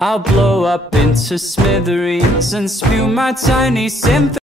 I'll blow up into smithereens And spew my tiny symphony.